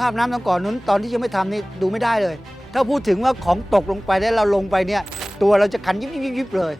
ภาพน้ำตั้งก่อนนู้นตอนที่ยังไม่ทำนี่ดูไม่ได้เลย ถ้าพูดถึงว่าของตกลงไปแล้วเราลงไปเนี่ย ตัวเราจะคันยิบยิบยิบเลย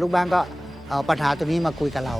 ลูกบ้านก็เอาปัญหาตัวนี้มาคุยกับเรา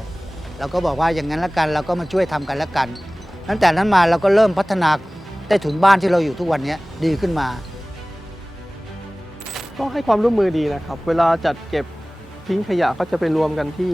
เราก็บอกว่าอย่างนั้นละกันเราก็มาช่วยทำกันละกันตั้งแต่นั้นมาเราก็เริ่มพัฒนาใต้ถุนบ้านที่เราอยู่ทุกวันนี้ดีขึ้นมา ก็ให้ความร่วมมือดีนะครับ เวลาจัดเก็บทิ้งขยะก็จะไปรวมกันที่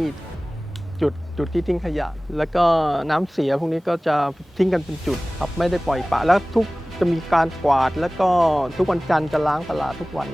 จุดจุดที่ทิ้งขยะ แล้วก็น้ำเสียพวกนี้ก็จะทิ้งกันเป็นจุดครับไม่ได้ปล่อยปละแล้วทุกจะมีการกวาด แล้วก็ทุกวันจันทร์จะล้างตลาดทุกวัน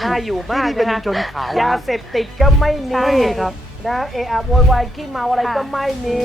น่าอยู่มากที่นี่เป็นนะชุฮะมชนขาวยาเสพติดก็ไม่มีใช่ครับ นะเอะอะโวยวายขี้เมาอะไรค่ะก็ไม่มี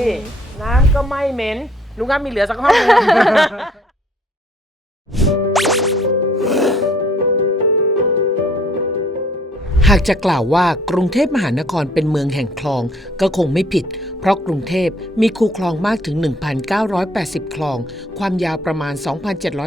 น้ำก็ไม่เหม็นลุงครับมีเหลือสักห้องไห หากจะกล่าวว่ากรุงเทพมหานครเป็นเมืองแห่งคลองก็คงไม่ผิด เพราะกรุงเทพมีคูคลองมากถึง 1,980 คลอง ความยาวประมาณ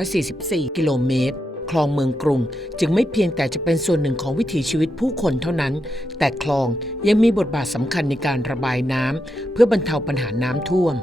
2,744 กิโลเมตร คลองเมืองกรุง จึงไม่เพียงแต่จะเป็นส่วนหนึ่งของวิถีชีวิตผู้คนเท่านั้น แต่คลองยังมีบทบาทสำคัญในการระบายน้ำเพื่อบรรเทาปัญหาน้ำท่วม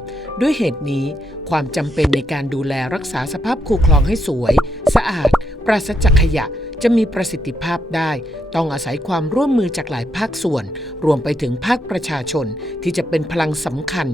ด้วยเหตุนี้ ความจำเป็นในการดูแลรักษาสภาพคูคลองให้สวย สะอาด ปราศจากขยะจะมีประสิทธิภาพได้ ต้องอาศัยความร่วมมือจากหลายภาคส่วน รวมไปถึงภาคประชาชนที่จะเป็นพลังสำคัญ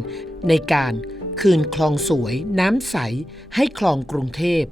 ในการคืนคลองสวย น้ำใส ให้คลองกรุงเทพ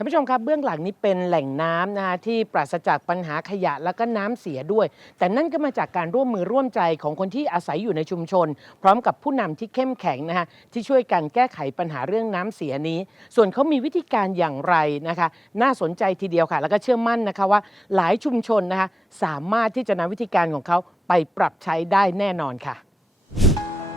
ท่านผู้ชมครับเบื้องหลังนี้เป็นแหล่งน้ำนะคะที่ปราศจากปัญหาขยะแล้วก็น้ำเสียด้วย แต่นั่นก็มาจากการร่วมมือร่วมใจของคนที่อาศัยอยู่ในชุมชน พร้อมกับผู้นำที่เข้มแข็งนะคะที่ช่วยกันแก้ไขปัญหาเรื่องน้ำเสียนี้ ส่วนเขามีวิธีการอย่างไรนะคะ น่าสนใจทีเดียวค่ะ แล้วก็เชื่อมั่นนะคะว่าหลายชุมชนนะคะสามารถที่จะนำวิธีการของเขาไปปรับใช้ได้แน่นอนค่ะ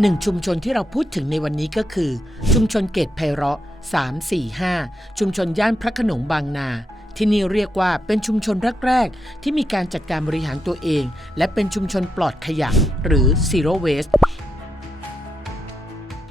หนึ่งชุมชนที่เราพูดถึงในวันนี้ก็คือ ชุมชนเกตไพเราะ 3 4 5 ชุมชนย่านพระขนงบางนา ที่นี่เรียกว่าเป็นชุมชนแรก ๆ ที่มีการจัดการบริหารตัวเอง และเป็นชุมชนปลอดขยะหรือ zero waste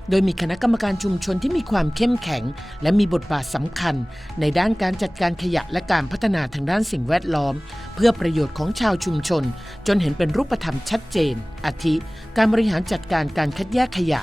โดยมีคณะกรรมการชุมชนที่มีความเข้มแข็ง และมีบทบาทสำคัญ ในด้านการจัดการขยะและการพัฒนาทางด้านสิ่งแวดล้อม เพื่อประโยชน์ของชาวชุมชน จนเห็นเป็นรูปธรรมชัดเจน อาทิ การบริหารจัดการการคัดแยกขยะ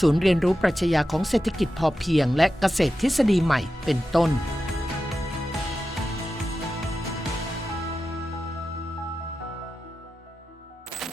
ศูนย์เรียนรู้ปรัชญาของเศรษฐกิจพอเพียง และเกษตรทฤษฎีใหม่เป็นต้น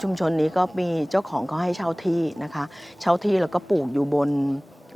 ชุมชนนี้ก็มีเจ้าของเขาให้เช่าที่นะคะ เช่าที่แล้วก็ปลูกอยู่บน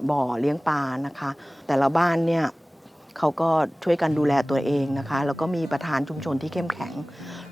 บ่อเลี้ยงปลานะคะ แต่ละบ้านเนี่ยเขาก็ช่วยกันดูแลตัวเองนะคะ แล้วก็มีประธานชุมชนที่เข้มแข็ง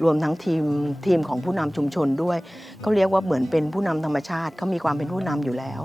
รวมทั้งทีมทีมของผู้นำชุมชนด้วยเขาเรียกว่าเหมือนเป็นผู้นำธรรมชาติเขามีความเป็นผู้นำอยู่แล้ว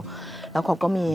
แล้วเขาก็มี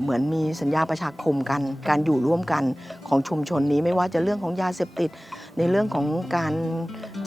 เหมือนมีสัญญาประชาคมกัน การอยู่ร่วมกันของชุมชนนี้ไม่ว่าจะเรื่องของยาเสพติด ในเรื่องของการ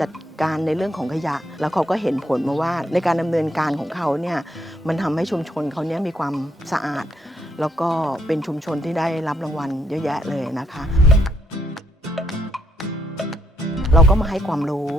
จัดการในเรื่องของขยะ แล้วเขาก็เห็นผลมาว่าในการดำเนินการของเขาเนี่ยมันทำให้ชุมชนเขาเนี่ยมีความสะอาด แล้วก็เป็นชุมชนที่ได้รับรางวัลเยอะแยะเลยนะคะ เราก็มาให้ความรู้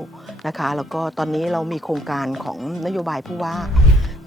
นะคะ แล้วก็ตอนนี้เรามีโครงการของนโยบายผู้ว่า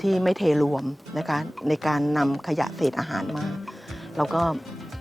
ที่ไม่เทรวมนะคะในการนำขยะเศษอาหารมาเราก็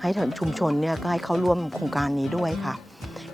ให้ถึงชุมชนเนี่ยก็ให้เข้าร่วมโครงการนี้ด้วยค่ะ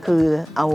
คือเอา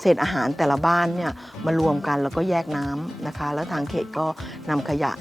เศษอาหารแต่ละบ้านเนี่ยมารวมกันแล้วก็แยกน้ำนะคะ แล้วทางเขตก็นำขยะ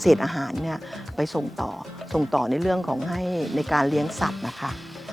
เศษอาหารเนี่ยไปส่งต่อส่งต่อในเรื่องของให้ในการเลี้ยงสัตว์นะคะ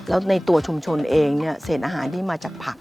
แล้วในตัวชุมชนเองเนี่ยเศษอาหารที่มาจากผัก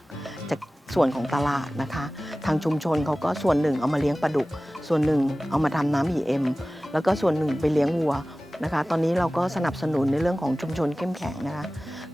ส่วนของตลาดนะคะ ทางชุมชนเขาก็ส่วนหนึ่งเอามาเลี้ยงปลาดุก ส่วนหนึ่งเอามาทำน้ำ EM แล้วก็ส่วนหนึ่งไปเลี้ยงวัวนะคะ ตอนนี้เราก็สนับสนุนในเรื่องของชุมชนเข้มแข็งนะคะ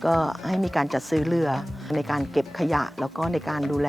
ก็ให้มีการจัดซื้อเรือในการเก็บขยะแล้วก็ในการดูแล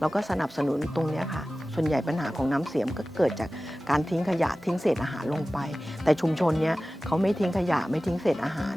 เราก็สนับสนุนตรงนี้ค่ะ ส่วนใหญ่ปัญหาของน้ำเสียมก็เกิดจากการทิ้งขยะทิ้งเศษอาหารลงไป แต่ชุมชนเนี้ยเขาไม่ทิ้งขยะไม่ทิ้งเศษอาหาร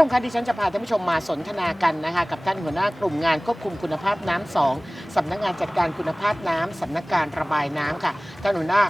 ชมคะดิฉันจะพาท่านผู้ชมมาสนทนากันนะคะกับท่านหัวหน้ากลุ่มงานควบคุมคุณภาพน้ำสองสำนักงานจัดการคุณภาพน้ำสำนักการระบายน้ำค่ะท่านหัวหน้า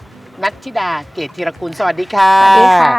นัทธิดาเกตธีรกุลสวัสดีค่ะสวัสดีค่ะ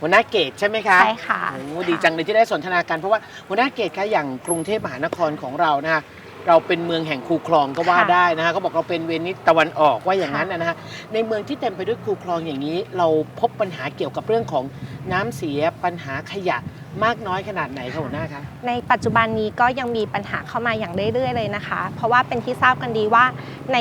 หัวหน้าเกตใช่ไหมคะใช่ค่ะโอ้ดีจังเลยที่ได้สนทนากันเพราะว่าหัวหน้าเกตคะอย่างกรุงเทพมหานครของเรานะคะเราเป็นเมืองแห่งคูคลองก็ว่าค่ะได้นะคะเขาบอกเราเป็นเวนิสตะวันออกว่าอย่างนั้นค่ะนะฮะในเมืองที่เต็มไปด้วยคูคลองอย่างนี้ เราพบปัญหาเกี่ยวกับเรื่องของน้ำเสียปัญหาขยะ มากน้อยขนาดไหนคะหัวหน้าคะ ในปัจจุบันนี้ก็ยังมีปัญหาเข้ามาอย่างเรื่อยๆเลยนะคะ เพราะว่าเป็นที่ทราบกันดีว่า ใน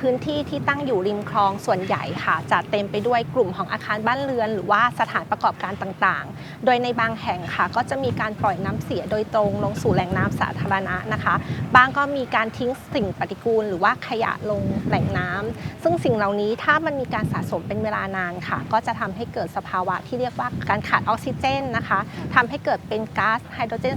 พื้นที่ที่ตั้งอยู่ริมคลองส่วนใหญ่ค่ะจะเต็มไปด้วยกลุ่มของอาคารบ้านเรือน หรือว่าสถานประกอบการต่างๆ โดยในบางแห่งค่ะ ก็จะมีการปล่อยน้ำเสียโดยตรงลงสู่แหล่งน้ำสาธารณะนะคะ บางก็มีการทิ้งสิ่งปฏิกูล หรือว่าขยะลงแหล่งน้ำซึ่งสิ่งเหล่านี้ถ้ามันมีการสะสมเป็นเวลานานค่ะ ก็จะทำให้เกิดสภาวะที่เรียกว่าการขาดออกซิเจนนะคะทำให้เกิดเป็นก๊าซไฮโดรเจน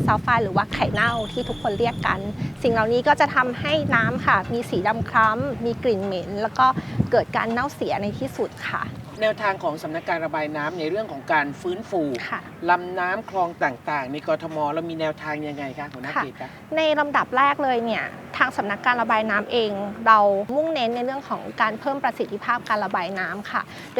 ซัลไฟด์หรือว่าไข่เน่าที่ทุกคนเรียกกัน สิ่งเหล่านี้ก็จะทำให้น้ำค่ะ มีสีดำคล้ำมีกลิ่นเหม็น แล้วก็เกิดการเน่าเสียในที่สุดค่ะ แนวทางของสำนักการระบายน้ำในเรื่องของการฟื้นฟูค่ะลำน้ำคลองต่างๆ ในกรทมเรามีแนวทางยังไงคะหัวหน้าค่ะเกตคะในลำดับแรกเลยเนี่ยทางสำนักการระบายน้ำเอง เรามุ่งเน้นในเรื่องของการเพิ่มประสิทธิภาพการระบายน้ำค่ะ โด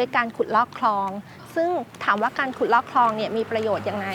ยการขุดลอกคลองซึ่งถามว่าการขุดลอกคลองเนี่ยมีประโยชน์ยังไง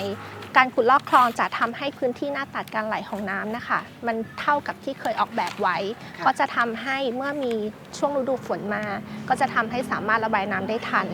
การขุดลอกคลองจะทำให้พื้นที่หน้าตัดการไหลของน้ำนะคะ มันเท่ากับที่เคยออกแบบไว้ครับก็จะทำให้เมื่อมีช่วงฤดูฝนมา ก็จะทำให้สามารถระบายน้ำได้ทัน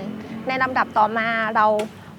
ในลำดับต่อมาเรา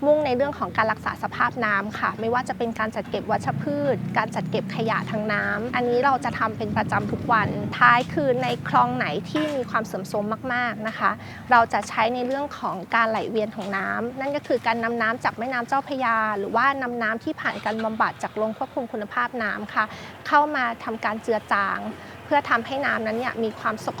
มุ่งในเรื่องของการรักษาสภาพน้ำค่ะ ไม่ว่าจะเป็นการจัดเก็บวัชพืช การจัดเก็บขยะทางน้ำอันนี้เราจะทำเป็นประจำทุกวัน ท้ายคือในคลองไหนที่มีความเสื่อมโทรมมากๆนะคะ เราจะใช้ในเรื่องของการไหลเวียนของน้ำนั่นก็คือการนำน้ำจากแม่น้ำเจ้าพยา หรือว่านำน้ำที่ผ่านการบำบัดจากโรงควบคุมคุณภาพน้ำค่ะ เข้ามาทำการเจือจางเพื่อทำให้น้ำนั้นเนี่ยมีความสก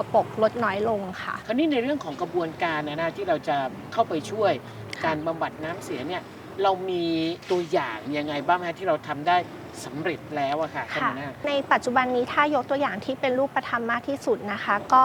ปรกลดน้อยลงค่ะคราวนี้ในเรื่องของกระบวนการนะนะที่เราจะเข้าไปช่วย การบำบัดน้ำเสียเนี่ยเรามีตัวอย่างยังไงบ้างไหมที่เราทำได้สำเร็จแล้วอะค่ะท่านค่ะหัวหน้า ในปัจจุบันนี้ถ้ายกตัวอย่างที่เป็นรูปธรรมมากที่สุดนะคะ ก็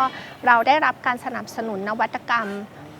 เราได้รับการสนับสนุนนวัตกรรม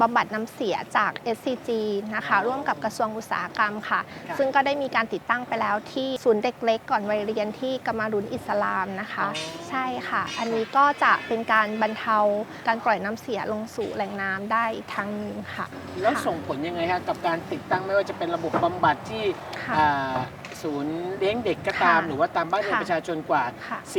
บำบัดน้ำเสียจาก SCG นะคะร่วมกับกระทรวงอุตสาหกรรมค่ะค่ะ ซึ่งก็ได้มีการติดตั้งไปแล้วที่ศูนย์เด็กเล็กก่อนวัยเรียนที่กำมารุนอิสลามนะคะ ใช่ค่ะ อันนี้ก็จะเป็นการบรรเทาการปล่อยน้ำเสียลงสู่แหล่งน้ำได้อีกทางหนึงค่ะ แล้วค่ะส่งผลยังไงคะกับการติดตั้งไม่ว่าจะเป็นระบบบำบัดที่ค่ะอ่าศูนย์เลี้ยงเด็กก็ตาม ค่ะหรือว่าตามบ้านเรือนค่ะประชาชนกว่า ค่ะ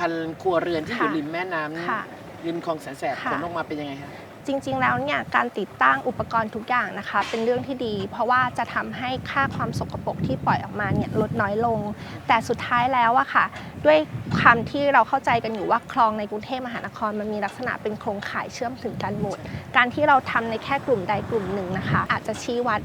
4,000 ครัวเรือนที่อยู่ค่ะริมแม่น้ค่ะำริมคลองแสนแสบค่ะผลออกมาเป็นยังไงคะ จริง ๆ แล้วเนี่ยการติดตั้งอุปกรณ์ทุกอย่างนะคะ เป็นเรื่องที่ดี เพราะว่าจะทำให้ค่าความสกปรกที่ปล่อยออกมาเนี่ยลดน้อยลง แต่สุดท้ายแล้วอะค่ะ ด้วยความที่เราเข้าใจกันอยู่ว่าคลองในกรุงเทพมหานครมันมีลักษณะเป็นโครงข่ายเชื่อมถึงกันหมด การที่เราทำในแค่กลุ่มใดกลุ่มหนึ่งนะคะ อาจจะชี้วัด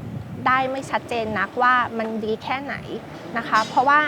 ได้ไม่ชัดเจนนักว่ามันดีแค่ไหนนะคะ เพราะว่า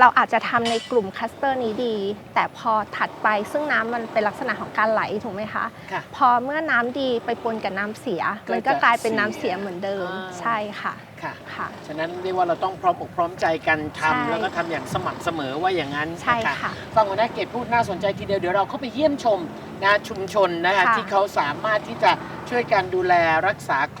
เราอาจจะทำในกลุ่มคลัสเตอร์นี้ดี แต่พอถัดไปซึ่งน้ำมันเป็นลักษณะของการไหลถูกไหมคะค่ะพอเมื่อน้ำดีไปปนกับน้ำเสียก็มันก็จะกลายเป็นน้ำเสียเหมือนเดิมอ่าใช่ค่ะค่ะค่ะ ฉะนั้นเรียกว่าเราต้องพร้อมอกพร้อมใจกันทำใช่แล้วก็ทำอย่างสม่ำเสมอว่าอย่างนั้นใช่นค่ะฟังหัวหน้าเกตพูดน่าสนใจทีเดียวเดี๋ยวเราเข้าไปเยี่ยมชมนะชุมชนนะคะค่ะที่เขาสามารถที่จะช่วยการดูแลรักษาค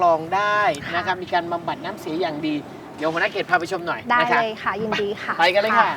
ลองได้ค่ะนะคะมีการบำบัดน้ำเสียอย่างดี เดี๋ยวหัวหน้าเกตพาไปชมหน่อยได้นะคะเลยค่ะ ยินดีค่ะ ไปกันเลยค่ะ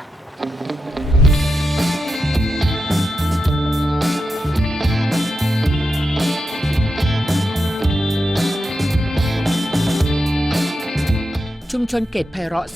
ชุมชนเกตไพเราะ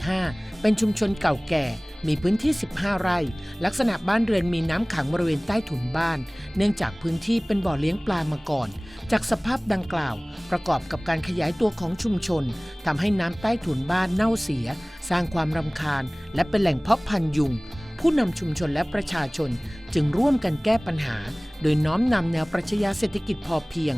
345 เป็นชุมชนเก่าแก่ มีพื้นที่ 15 ไร่ ลักษณะบ้านเรือนมีน้ำขังบริเวณใต้ถุนบ้าน เนื่องจากพื้นที่เป็นบ่อเลี้ยงปลามาก่อน จากสภาพดังกล่าว ประกอบกับการขยายตัวของชุมชนทำให้น้ำใต้ถุนบ้านเน่าเสีย สร้างความรำคาญ และเป็นแหล่งเพาะพันธุ์ยุง ผู้นำชุมชนและประชาชนจึงร่วมกันแก้ปัญหา โดยน้อมนำแนวปรัชญาเศรษฐกิจพอเพียง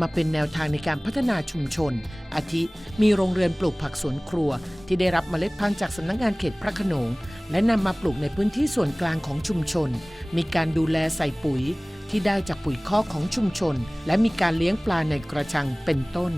มาเป็นแนวทางในการพัฒนาชุมชน อาทิ มีโรงเรือนปลูกผักสวนครัว ที่ได้รับเมล็ดพันธุ์จากสำนักงานเขตพระโขนง และนำมาปลูกในพื้นที่ส่วนกลางของชุมชน มีการดูแลใส่ปุ๋ยที่ได้จากปุ๋ยคอกของชุมชน และมีการเลี้ยงปลาในกระชังเป็นต้น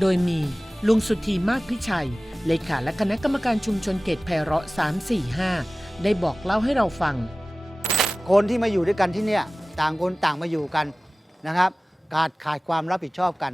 โดยมีลุงสุธีมากพิชัย เลขาและคณะกรรมการชุมชนเกตไพเราะ 345 ได้บอกเล่าให้เราฟัง คนที่มาอยู่ด้วยกันที่เนี่ยต่างคนต่างมาอยู่กันนะครับการขาดความรับผิดชอบกัน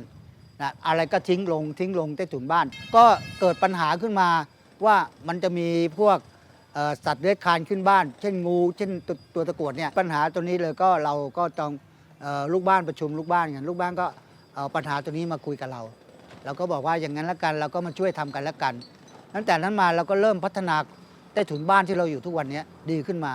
นะอะไรก็ทิ้งลงทิ้งลงใต้ถุนบ้าน ก็เกิดปัญหาขึ้นมาว่ามันจะมีพวก สัตว์เลื้อยคลานขึ้นบ้าน เช่นงู เช่นตัวตัวตะกรวดเนี่ยปัญหาตัวนี้เลยก็เราก็ต้องออลูกบ้านประชุมลูกบ้านกันลูกบ้านก็เอาปัญหาตัวนี้มาคุยกับเรา เราก็บอกว่าอย่างนั้นละกันเราก็มาช่วยทำกันละกันตั้งแต่นั้นมาเราก็เริ่มพัฒนาใต้ถุนบ้านที่เราอยู่ทุกวันนี้ดีขึ้นมา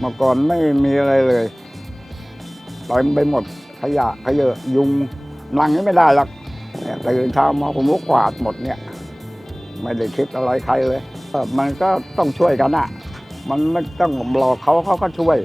เมื่อก่อนไม่มีอะไรเลยเต็มไปหมดขยะขยะยุงนั่งนี้ไม่ได้หรอก ตื่นเช้ามาผมก็กวาดหมดเนี่ย ไม่ได้คิดอะไรใครเลยเออมันก็ต้องช่วยกันอะมันไม่ต้องรอเขาเขาก็ช่วย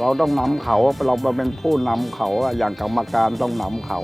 เราต้องนำเขาเราเป็นผู้นำเขาอย่างกรรมการต้องนำเขา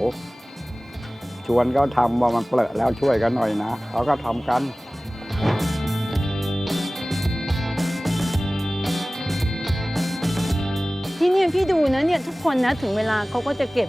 ชวนเขาทำว่ามันเปลอะแล้วช่วยกันหน่อยนะเขาก็ทำกันที่เนี่ยพี่ดูนะเนี่ยทุกคนนะถึงเวลาเขาก็จะเก็บ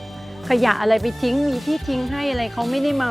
ขยะอะไรไปทิ้งมีที่ทิ้งให้อะไรเขาไม่ได้มา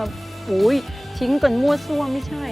อุ้ยทิ้งกันมั่วซั่วไม่ใช่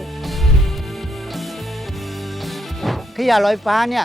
ขยะลอยฟ้าเนี่ย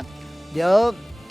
เดี๋ยว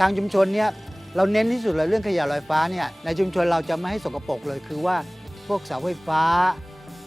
ทางชุมชนเนี่ยเราเน้นที่สุดเลยเรื่องขยะลอยฟ้าเนี่ยในชุมชนเราจะไม่ให้สกปรกเลยคือว่าพวกเสาไฟฟ้า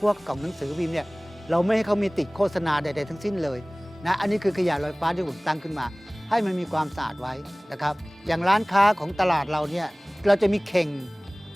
พวกกล่องหนังสือพิมพ์เนี่ยเราไม่ให้เขามีติดโฆษณาใด ๆ ทั้งสิ้นเลยนะอันนี้คือขยะลอยฟ้าที่ผมตั้งขึ้นมา ให้มันมีความสะอาดไว้นะครับ อย่างร้านค้าของตลาดเราเนี่ยเราจะมีเข่ง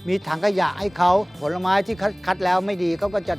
มีถังขยะให้เขาผลไม้ที่คัดคัดแล้วไม่ดีเขาก็จะ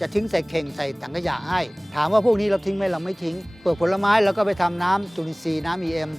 จะทิ้งใส่เข่งใส่ถังขยะให้ ถามว่าพวกนี้เราทิ้งไหมเราไม่ทิ้งเปลือกผลไม้เราก็ไปทำน้ำจุลินทรีย์น้ำ EM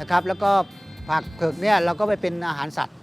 นะครับแล้วก็ผักเผือกเนี่ยเราก็ไปเป็นอาหารสัตว์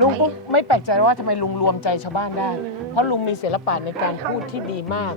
ลุงก็ไม่แปลกใจว่าทำไมลุงรวมใจชาวบ้านได้ เพราะลุงมีศิลปะในการพูดที่ดีมาก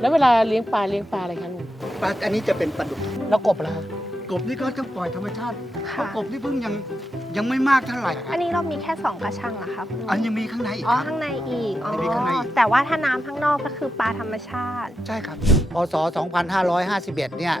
แล้วเวลาเลี้ยงปลาเลี้ยงปลาอะไรคะลุงปลาอันนี้จะเป็นปลาดุกแล้วกบล่ะคะ กบนี่ก็ต้องปล่อยธรรมชาติเพค่ะราะกบนี่เพิ่งยังยังไม่มากเท่าไหร่อันนี้เรามีแค่สองกระชังเหรอคะคุณลุงอันยังมีข้างในอีกอ๋อครับ ข้างในอีกอ๋อมีข้างในอีก แต่ว่าถ้าน้ำข้างนอกก็คือปลาธรรมชาติ ใช่ครับ พศ 2551 เนี่ย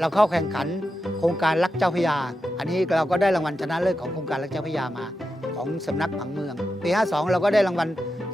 เราเข้าแข่งขันโครงการรักเจ้าพระยา อันนี้เราก็ได้รางวัลชนะเลิศของโครงการรักเจ้าพระยามาของสำนักผังเมือง ปี 52 เราก็ได้รางวัล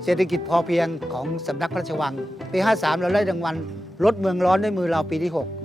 เศรษฐกิจพอเพียงของสำนักพระราชวัง ปี 53 เราได้รางวัลรถเมืองร้อนด้วยมือเราปีที่ 6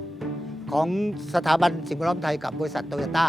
ของสถาบันสิ่งแวดล้อมไทยกับบริษัทโตโยต้า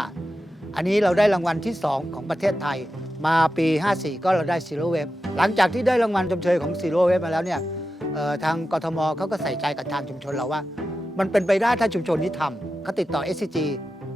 อันนี้เราได้รางวัลที่ 2 ของประเทศไทย มาปี 54 ก็เราได้ซีโร่เวฟหลังจากที่ได้รางวัลชมเชยของซีโร่เวฟมาแล้วเนี่ยทางกทมเขาก็ใส่ใจกับทางชุมชนเราว่า มันเป็นไปได้ถ้าชุมชนนี้ทำเขาติดต่อ SCG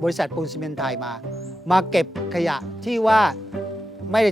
บริษัทปูนซีเมนต์ไทยมา มาเก็บขยะที่ว่าไม่ได้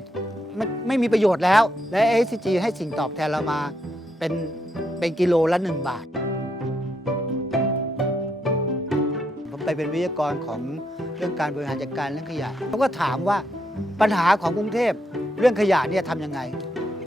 ไม่ไม่มีประโยชน์แล้ว และ SCG ให้สิ่งตอบแทนเรามาเป็นเป็นกิโลละ 1 บาท ไปเป็นวิทยากรของเรื่องการบริหารจัดการเรื่องขยะเขาก็ถามว่าปัญหาของกรุงเทพเรื่องขยะเนี่ยทำยังไง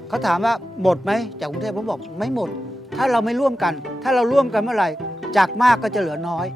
เขาถามว่าหมดไหมจากกรุงเทพผมบอกไม่หมด ถ้าเราไม่ร่วมกัน ถ้าเราร่วมกันเมื่อไหร่จากมากก็จะเหลือน้อย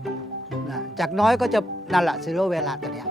นะจากน้อยก็จะนั่นแหละซีโร่เวลาตัวเนี้ย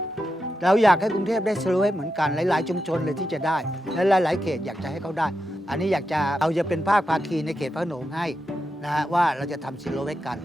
เราอยากให้กรุงเทพได้ซีโร่เวเหมือนกันหลาย ๆ ชุมชนเลยที่จะได้และหลาย ๆ เขตอยากจะให้เขาได้ อันนี้อยากจะเราจะเป็นภาคภาคีในเขตพระโขนงให้นะฮะว่าเราจะทำซีโร่เวกัน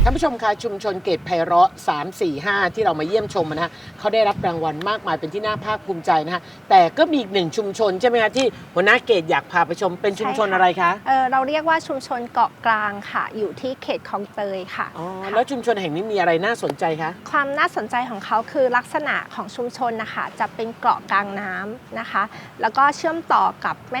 ท่านผู้ชมคะชุมชนเกตไพเราะ 3 4 5 ที่เรามาเยี่ยมชมนะฮะเขาได้รับรางวัลมากมายเป็นที่น่าภาคภูมิใจนะฮะแต่ก็มีอีกหนึ่งชุมชนใช่ไหมคะที่หัวหน้าเกตอยากพาไปชมเป็นชุมชนใช่ค่ะอะไรคะเออเราเรียกว่าชุมชนเกาะกลางค่ะ อยู่ที่เขตคลองเตยค่ะอ๋อค่ะแล้วชุมชนแห่งนี้มีอะไรน่าสนใจคะความน่าสนใจของเขาคือลักษณะของชุมชนนะคะจะเป็นเกาะกลางน้ำนะคะ แล้วก็เชื่อมต่อกับแม่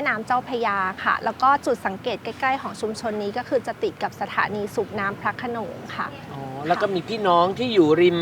น้ำเจ้าพระยาค่ะ แล้วก็จุดสังเกตใกล้ ๆ ของชุมชนนี้ก็คือจะติดกับสถานีสูบน้ำพระโขนงค่ะ อ๋อแล้วก็มีพี่น้องที่อยู่ริม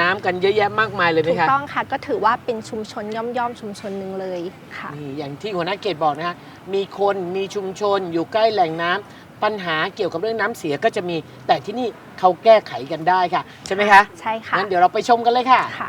น้ำกันเยอะแยะมากมายเลยไหมถูกคะต้องค่ะก็ถือว่าเป็นชุมชนย่อมๆชุมชนหนึ่งเลยค่ะ นี่อย่างที่หัวหน้าเกตบอกนะคะมีคนมีชุมชนอยู่ใกล้แหล่งน้ำปัญหาเกี่ยวกับเรื่องน้ำเสียก็จะมี แต่ที่นี่เขาแก้ไขกันได้ค่ะ ใช่ไหมคะใช่ค่ะงั้นเดี๋ยวเราไปชมกันเลยค่ะ ค่ะ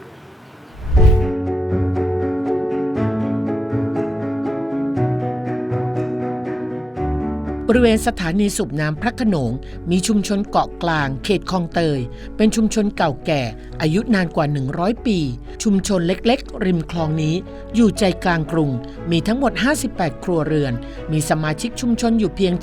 บริเวณสถานีสูบน้ำพระขนง มีชุมชนเกาะกลาง เขตคลองเตย เป็นชุมชนเก่าแก่ อายุนานกว่า 100 ปี ชุมชนเล็กๆ ริมคลองนี้ อยู่ใจกลางกรุง มีทั้งหมด 58 ครัวเรือน มีสมาชิกชุมชนอยู่เพียง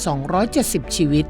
270 ชีวิต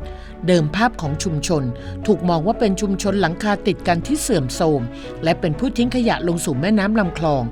เดิมภาพของชุมชน ถูกมองว่าเป็นชุมชนหลังคาติดกันที่เสื่อมโทรม และเป็นผู้ทิ้งขยะลงสู่แม่น้ำลำคลอง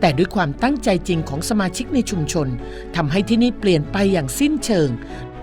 แต่ด้วยความตั้งใจจริงของสมาชิกในชุมชนทำให้ที่นี่เปลี่ยนไปอย่างสิ้นเชิง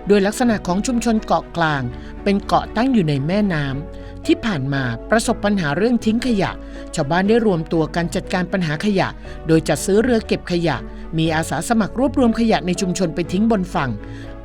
โดยลักษณะของชุมชนเกาะกลาง เป็นเกาะตั้งอยู่ในแม่น้ำที่ผ่านมาประสบปัญหาเรื่องทิ้งขยะ ชาวบ้านได้รวมตัวกันจัดการปัญหาขยะ โดยจัดซื้อเรือเก็บขยะ มีอาสาสมัครรวบรวมขยะในชุมชนไปทิ้งบนฝั่ง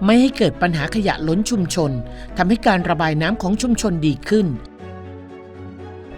ไม่ให้เกิดปัญหาขยะล้นชุมชนทำให้การระบายน้ำของชุมชนดีขึ้น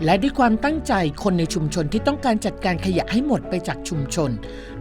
และด้วยความตั้งใจคนในชุมชนที่ต้องการจัดการขยะให้หมดไปจากชุมชน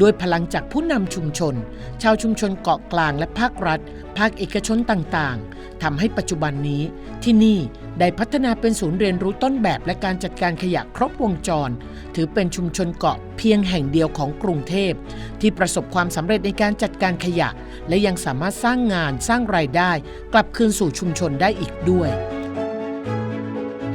ด้วยพลังจากผู้นำชุมชน ชาวชุมชนเกาะกลางและภาครัฐ ภาคเอกชนต่างๆทำให้ปัจจุบันนี้ ที่นี่ได้พัฒนาเป็นศูนย์เรียนรู้ต้นแบบและการจัดการขยะครบวงจร ถือเป็นชุมชนเกาะเพียงแห่งเดียวของกรุงเทพ ที่ประสบความสำเร็จในการจัดการขยะ และยังสามารถสร้างงานสร้างรายได้ กลับคืนสู่ชุมชนได้อีกด้วย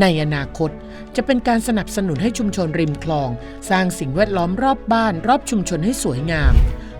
ในอนาคต จะเป็นการสนับสนุนให้ชุมชนริมคลอง สร้างสิ่งแวดล้อมรอบบ้าน รอบชุมชนให้สวยงาม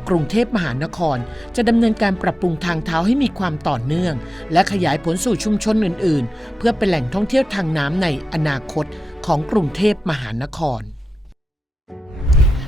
กรุงเทพมหานคร จะดำเนินการปรับปรุงทางเท้าให้มีความต่อเนื่อง และขยายผลสู่ชุมชนอื่น ๆ เพื่อเป็นแหล่งท่องเที่ยวทางน้ำในอนาคตของกรุงเทพมหานคร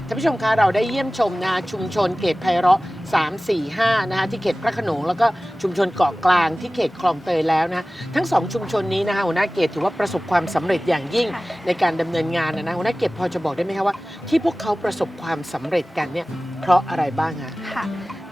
ท่านผู้ชมคะเราได้เยี่ยมชมนะชุมชนเขตไพเราะ3 4 5นะคะที่เขตพระโขนงแล้วก็ชุมชนเกาะกลางที่เขตคลองเตยแล้วนะทั้งสองชุมชนนี้นะคะหัวหน้าเกตถือว่าประสบความสำเร็จอย่างยิ่งค่ะในการดำเนินงานนะนะหัวหน้าเกตพอจะบอกได้ไหมคะว่า ที่พวกเขาประสบความสำเร็จกันเนี่ยเพราะอะไรบ้างคะค่ะ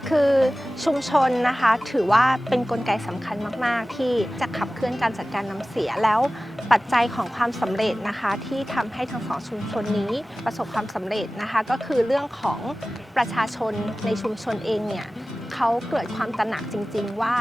คือชุมชนนะคะถือว่าเป็นนกลไกสำคัญมาก ๆ ที่จะขับเคลื่อนการจัดการน้ำเสียแล้วปัจจัยของความสำเร็จนะคะ ที่ทำให้ทั้งสองชุมชนนี้ประสบความสำเร็จนะคะ ก็คือเรื่องของประชาชนในชุมชนเองเนี่ยเขาเกิดความตระหนักจริง ๆ ว่า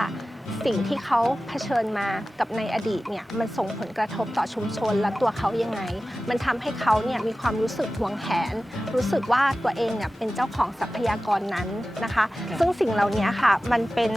สิ่งที่เขาเผชิญมากับในอดีตเนี่ยมันส่งผลกระทบต่อชุมชนและตัวเขายังไง มันทำให้เขาเนี่ยมีความรู้สึกหวงแหน รู้สึกว่าตัวเองเนี่ยเป็นเจ้าของทรัพยากรนั้นนะคะ ซึ่งสิ่งเหล่านี้ค่ะมันเป็น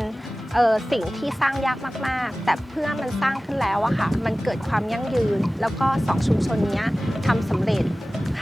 สิ่งที่สร้างยากมาก ๆ แต่เพื่อมันสร้างขึ้นแล้วอะค่ะ มันเกิดความยั่งยืน แล้วก็สองชุมชนนี้ทำสำเร็จ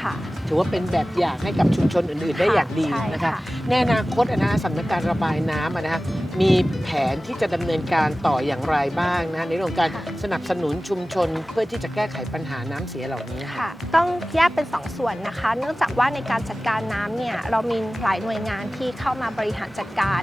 ค่ะถือว่าเป็นแบบอย่างให้กับชุมชนอื่นๆ ได้อย่างดีใช่นะคะ ในอนาคตอะนะคะสำนักการระบายน้ำอะนะคะมีแผนที่จะดำเนินการต่ออย่างไรบ้างนะคะในเรื่องของการค่ะ สนับสนุนชุมชนเพื่อที่จะแก้ไขปัญหาน้ำเสียเหล่านี้ค่ะ ค่ะ ต้องแยกเป็น 2 ส่วนนะคะ เนื่องจากว่าในการจัดการน้ำเนี่ยเรามีหลายหน่วยงานที่เข้ามาบริหารจัดการ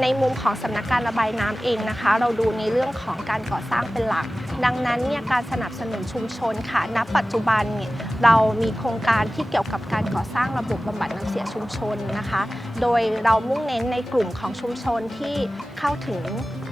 ในมุมของสำนักการระบายน้ำเองนะคะ เราดูในเรื่องของการก่อสร้างเป็นหลัก ดังนั้นเนี่ยการสนับสนุนชุมชนค่ะณปัจจุบันเนี่ยเรามีโครงการที่เกี่ยวกับการก่อสร้างระบบบำบัดน้ำเสียชุมชนนะคะ โดยเรามุ่งเน้นในกลุ่มของชุมชนที่เข้าถึง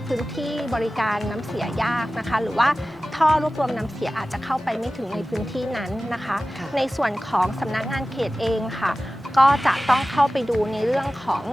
พื้นที่บริการน้ำเสียยากนะคะ หรือว่าท่อรวบรวมน้ำเสียอาจจะเข้าไปไม่ถึงในพื้นที่นั้นนะคะค่ะในส่วนของสำนักงานเขตเองค่ะ ก็จะต้องเข้าไปดูในเรื่องของ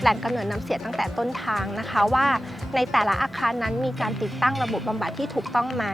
แหล่งกำเนิดน้ำเสียตั้งแต่ต้นทางนะคะ ว่าในแต่ละอาคารนั้นมีการติดตั้งระบบบำบัดที่ถูกต้องไหม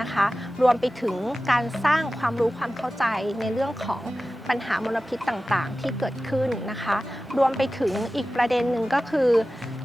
นะคะ รวมไปถึงการสร้างความรู้ความเข้าใจในเรื่องของปัญหามลพิษต่างๆ ที่เกิดขึ้นนะคะ รวมไปถึงอีกประเด็นหนึ่งก็คือ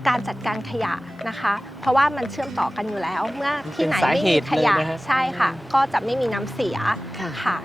การจัดการขยะนะคะ เพราะว่ามันเชื่อมต่อกันอยู่แล้ว เมื่อที่ไหนไม่มีขยะเป็นสาเหตุเลยนะฮะใช่ค่ะ ก็จะไม่มีน้ำเสียค่ะค่ะ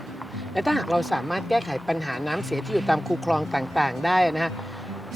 และถ้าหากเราสามารถแก้ไขปัญหาน้ำเสียที่อยู่ตามคูคลองต่างๆ ได้นะฮะ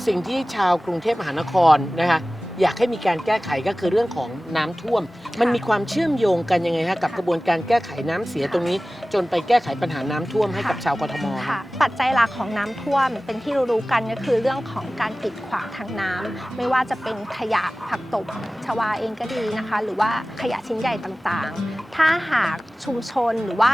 สิ่งที่ชาวกรุงเทพมหานครนะคะอยากให้มีการแก้ไขก็คือเรื่องของน้ำท่วม มันมีความเชื่อมโยงกันยังไงฮะกับกระบวนการแก้ไขน้ำเสียตรงนี้ จนไปแก้ไขปัญหาน้ำท่วมให้กับชาวกทม ค่ะปัจจัยหลักของน้ำท่วมเป็นที่รู้ๆกันก็คือเรื่องของการกีดขวางทางน้ำไม่ว่าจะเป็นขยะผักตบชวาเองก็ดีนะคะ หรือว่าขยะชิ้นใหญ่ต่างๆ ถ้าหากชุมชนหรือว่า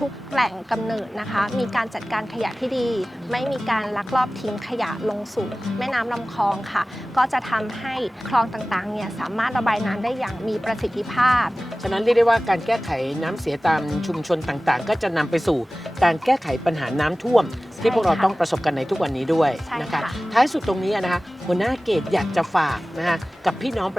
ทุกแหล่งกำเนิดนะคะ มีการจัดการขยะที่ดี ไม่มีการลักลอบทิ้งขยะลงสู่แม่น้ำลำคลองค่ะ ก็จะทำให้คลองต่างๆเนี่ยสามารถระบายน้ำได้อย่างมีประสิทธิภาพ ฉะนั้นเรียกได้ว่าการแก้ไขน้ำเสียตามชุมชนต่างๆ ก็จะนำไปสู่การแก้ไขปัญหาน้ำท่วม ที่พวกเราค่ะต้องประสบกันในทุกวันนี้ด้วยใช่นะคะค่ะท้ายสุดตรงนี้นะคะหัวหน้าเกตอยากจะฝากนะคะกับพี่น้องป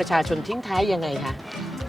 ระชาชนทิ้งท้ายยังไงคะ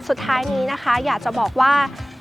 สุดท้ายนี้นะคะ อยากจะบอกว่า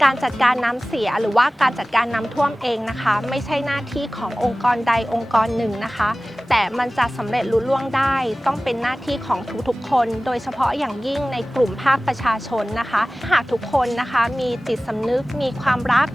การจัดการน้ำเสียหรือว่าการจัดการน้ำท่วมเองนะคะ ไม่ใช่หน้าที่ขององค์กรใดองค์กรหนึ่งนะคะ แต่มันจะสำเร็จลุล่วงได้ ต้องเป็นหน้าที่ของทุกๆคน โดยเฉพาะอย่างยิ่งในกลุ่มภาคประชาชนนะคะ หากทุกคนนะคะ มีจิตสำนึกมีความรัก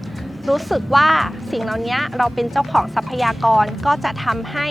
รู้สึกว่าสิ่งเหล่านี้เราเป็นเจ้าของทรัพยากรก็จะทำให้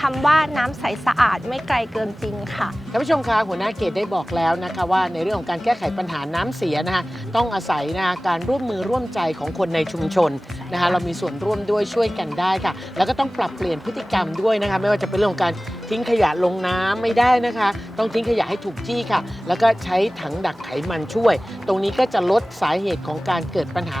คำว่าน้ำใสสะอาดไม่ไกลเกินจริงค่ะท่านผู้ชมคะหัวหน้าเกตได้บอกแล้วนะคะว่าในเรื่องของการแก้ไขปัญหาน้ำเสียนะคะต้องอาศัยนะคะการร่วมมือร่วมใจของคนในชุมชนนะคะเรามีส่วนร่วมด้วยช่วยกันได้ค่ะ แล้วก็ต้องปรับเปลี่ยนพฤติกรรมด้วยนะคะไม่ว่าจะเป็นเรื่องของการทิ้งขยะลงน้ำไม่ได้นะคะ ต้องทิ้งขยะให้ถูกที่ค่ะ แล้วก็ใช้ถังดักไขมันช่วย ตรงนี้ก็จะลดสาเหตุของการเกิดปัญหา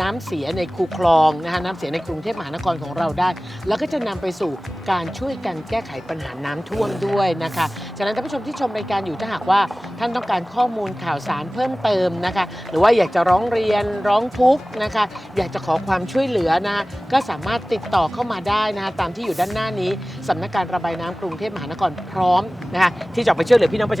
น้ำเสียในคูคลองนะคะน้ำเสียในกรุงเทพมหานครของเราได้ แล้วก็จะนำไปสู่การช่วยกันแก้ไขปัญหาน้ำท่วมด้วยนะคะฉะนั้นท่านผู้ชมที่ชมรายการอยู่ถ้าหากว่าท่านต้องการข้อมูลข่าวสารเพิ่มเติมนะคะ หรือว่าอยากจะร้องเรียนร้องทุกข์นะคะ อยากจะขอความช่วยเหลือนะคะก็สามารถติดต่อเข้ามาได้นะคะตามที่อยู่ด้านหน้านี้สำนักการระบายน้ำกรุงเทพมหานครพร้อมนะคะที่จะออกไปช่วยเหลือพี่น้องประ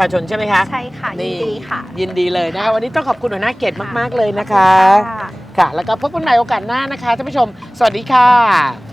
ชาชนใช่ไหมคะ ใช่ค่ะ ยินดีค่ะ ยินดีเลยนะคะวันนี้ต้องขอบคุณหัวหน้าเกตมาก ๆ เลยนะคะค่ะ ค่ะ แล้วก็พบกันใหม่โอกาสหน้านะคะท่านผู้ชม สวัสดีค่ะ